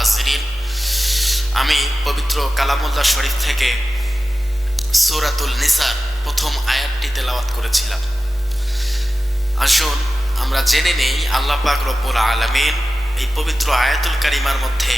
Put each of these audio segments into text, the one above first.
হাজিরিন আমি পবিত্র কালামুল্লাহ শরীফ থেকে সুরাতুল নিসার প্রথম আয়াতটি তেলাওয়াত করেছিলাম। আসুন, আমরা জেনে নেই আল্লাহ পাক রব্বুল আলামিন এই পবিত্র আয়াতুল কারিমার মধ্যে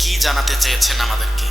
কি জানাতে চেয়েছেন আমাদেরকে।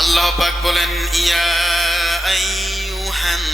আল্লাহ পাক বলেন, ইয়া আইয়ুহান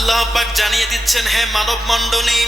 আল্লাহ পাক জানিয়ে দিচ্ছেন, হে মানব মণ্ডলী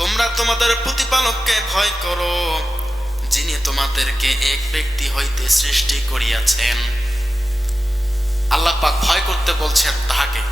তোমরা তোমাদের প্রতিপালককে ভয় করো। যিনি তোমাদেরকে এক ব্যক্তি হইতে সৃষ্টি করিয়াছেন। আল্লাহ পাক ভয় করতে বলছেন তাহাকে।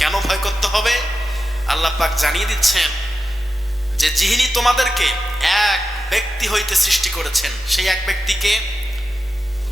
কেন ভয় করতে হবে? আল্লাহ পাক জানিয়ে দিচ্ছেন যে, যিনি তোমাদেরকে এক ব্যক্তি হইতে সৃষ্টি করেছেন, সেই এক ব্যক্তিকে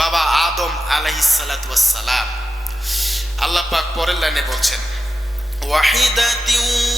বাবা আদম আলাইহিসালাম আল্লাহ পাক পরের লাইনে বলছেন واحدة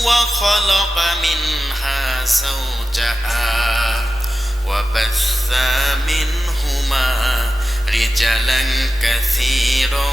وخلق منها زوجها وبث منهما رجالا كثيرا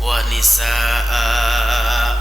ونساء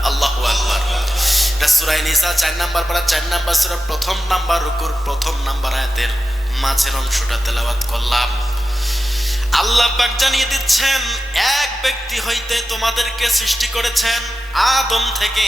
الله أكبر সুরাই নিসা চার নাম্বার পারা চার নাম্বার সুরা প্রথম নাম্বার রুকুর প্রথম নাম্বার আয়াতের মাঝের অংশটা তেলাওয়াত করলাম আল্লাহ পাক জানিয়ে দিচ্ছেন, এক ব্যক্তি হইতে তোমাদেরকে সৃষ্টি করেছেন আদম থেকে।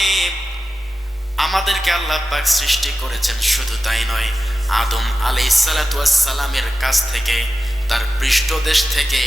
আমাদেরকে আল্লাহ পাক সৃষ্টি করেছেন শুধু তাই নয়, আদম আলাই সালামের কাছ থেকে, তার পৃষ্ঠদেশ থেকে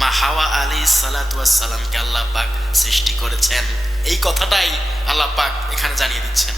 মা হাওয়া আলী সালাতামকে আল্লাহ পাক সৃষ্টি করেছেন। এই কথাটাই আল্লাহ পাক এখানে জানিয়ে দিচ্ছেন।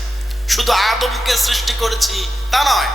শুধু আদমকে সৃষ্টি করেছি তা নয়,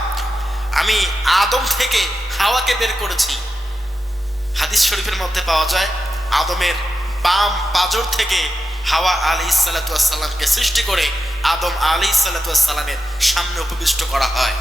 আমি আদম থেকে হাওয়াকে বের করেছি। শরীফের মধ্যে পাওয়া যায় আদমের বাম পাজর থেকে হাওয়া আলী সাল্লাতামকে সৃষ্টি করে আদম আলী সাল্লামের সামনে উপবিষ্ট করা হয়।